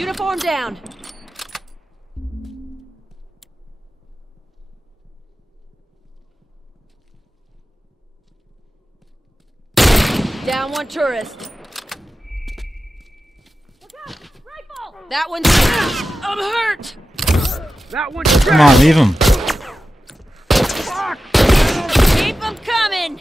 Uniform down. Down one tourist. That one's I'm hurt. That one's Come on, leave him. Keep them coming.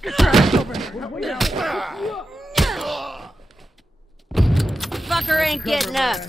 Get your ass over here. Fucker ain't getting up.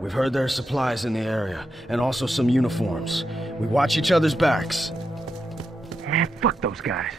We've heard there are supplies in the area, and also some uniforms. We watch each other's backs. Man, fuck those guys.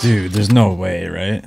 Dude, there's no way, right?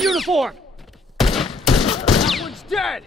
Uniform! Dead!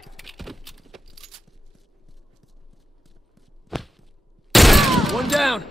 One down!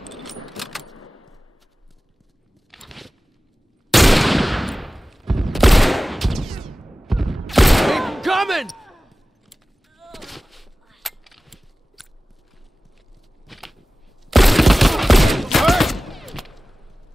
Keep 'em coming!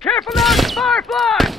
Careful now, the firefly!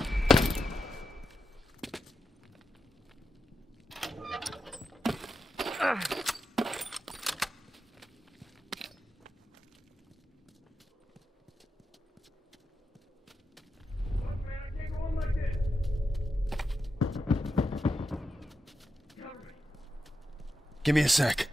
Give me a sec.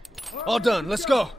All done, let's go.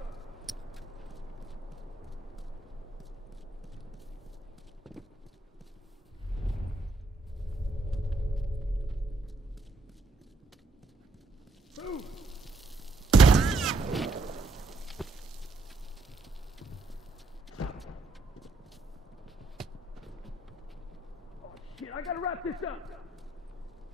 I gotta wrap this up.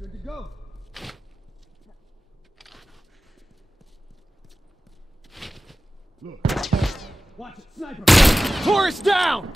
Good to go. Look. Watch. Tourist down!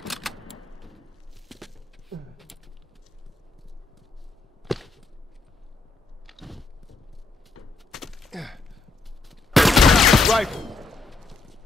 Rifle.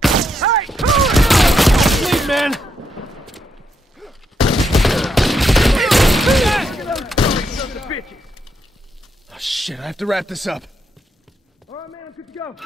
Hey! Lead, man! Oh, shit, I have to wrap this up. Alright, man, I'm good to go.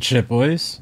Shit, boys.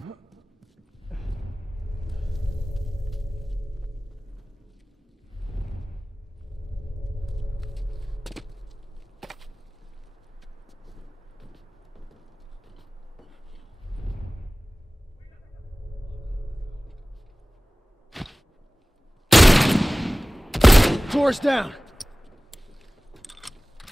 Tourist down.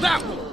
That one.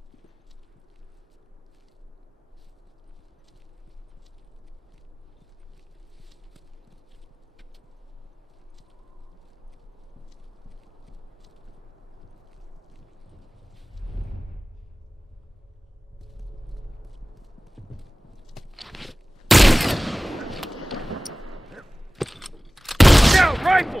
Down, rifle!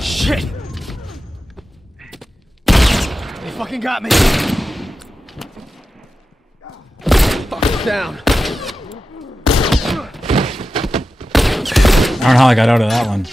Shit! They fucking got me. Fuck down. I don't know how I got out of that one.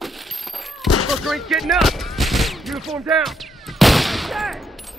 Fucker ain't getting up! Uniform down!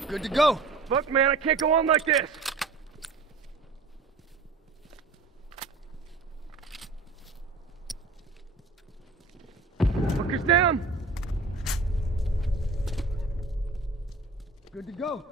Good to go. Fuck, man, I can't go on like this! Fucker's down! Good to go.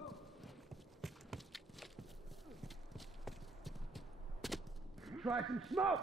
Try some smoke!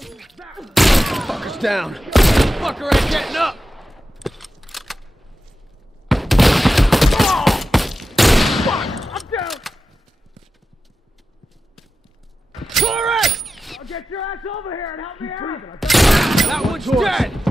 Fucker's down. Fucker ain't getting up! Fuck! I'm down! Torres! I'll get your ass over here and help me out! That one's dead!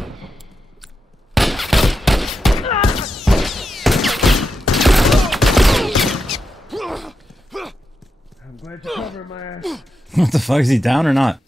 I'm glad my ass. What the fuck? Is he down or not?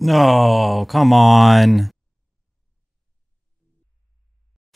No, come on.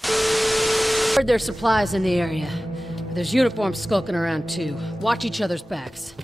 Heard there's supplies in the area. There's uniforms skulking around too. Watch each other's backs.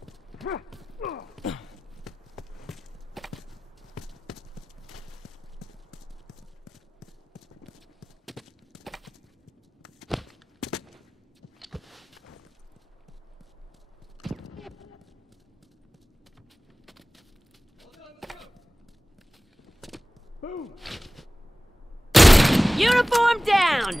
Uniform down!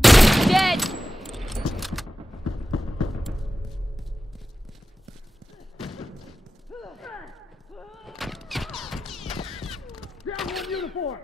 Dead! Down one uniform!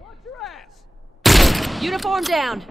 Watch your ass! Uniform down!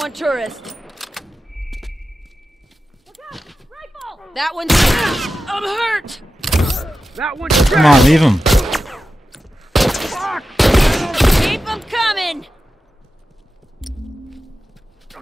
Down one tourist. That one's. I'm hurt! That one's Come on, leave him. Fuck! Keep them coming!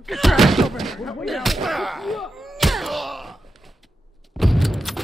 Get your ass over here! Help me out!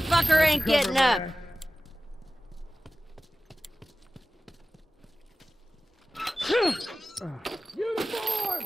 Fucker ain't getting up. Uniform!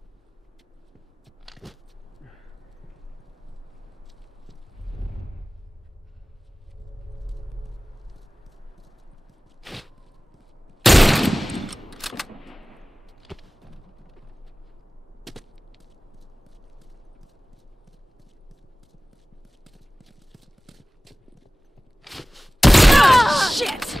Shit!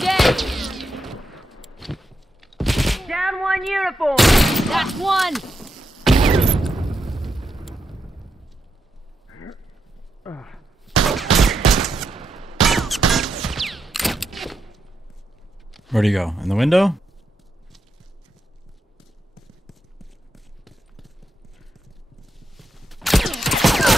Dead! Down one uniform. That's one! Where'd he go? In the window?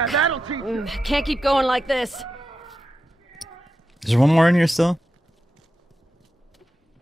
Yeah, that'll teach you! Mm. Can't keep going like this. Is there one more in here still?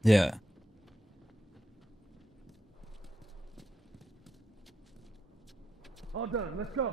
Yeah. All done, let's go!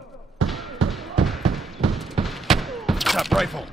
Top rifle.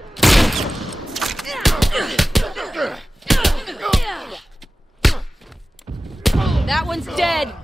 That one's dead!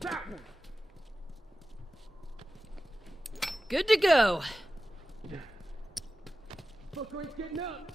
That one! Good to go. Getting up!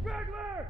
Straggler!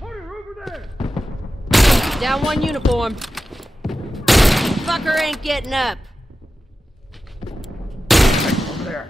Hunter, over there! Down one uniform. Fucker ain't getting up. There.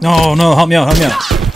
No, no, help me out, help me out.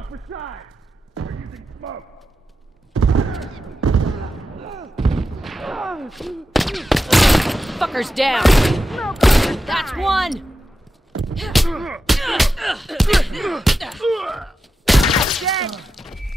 On for size! We're using smoke! Fucker's down. That's one.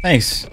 Thanks.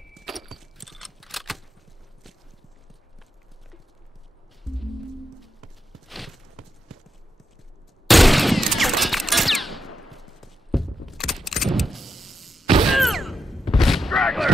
Straggler!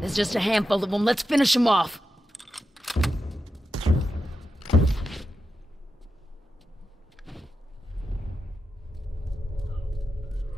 There's just a handful of them. Let's finish them off.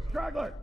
Straggler!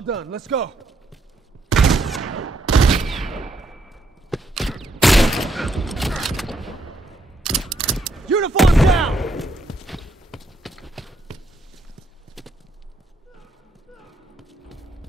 All done, let's go. Uniform down!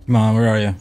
Come on, where are you?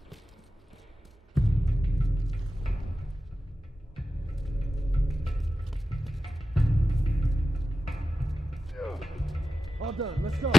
All done, let's go.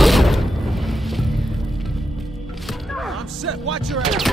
I'm set. Watch your ass.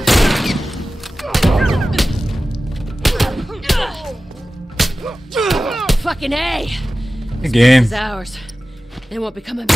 Fucking A. The game. Is ours. They won't become a.